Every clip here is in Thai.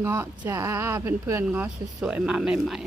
เงาะจ้าเพื่อนๆเงาะสวยๆมาใหม่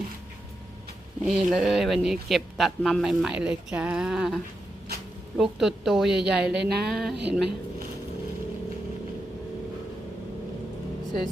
ๆ นี่เลยวันนี้เก็บตัดมาใหม่ ๆ เลยจ้า ลูกโตๆใหญ่ ๆ เลยนะ เห็นไหม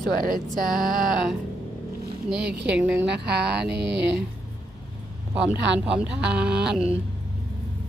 สวยๆเลยจ้า นี่เข่งหนึ่งนะคะ นี่ พร้อมทานพร้อมทาน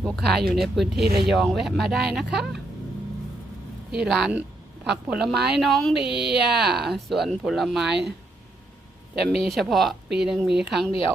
ลูกค้าอยู่ในพื้นที่ระยองแวะมาได้นะคะ ที่ร้าน ผักผลไม้น้องเดียสวนผลไม้ จะมีเฉพาะปีหนึ่งมีครั้งเดียว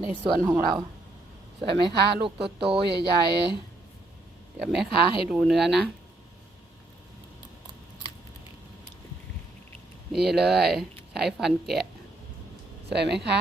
ในสวนของเรา สวยไหมคะ ลูกโตๆใหญ่ ๆ เดี๋ยวแม่ค้าให้ดูเนื้อนะ นี่เลย ใช้ฟันแกะ สวยไหมคะ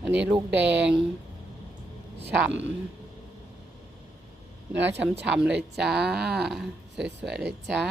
อันนี้ลูกแดง ฉ่ำ เนื้อฉ่ำๆเลยจ้า สวยๆเลยจ้า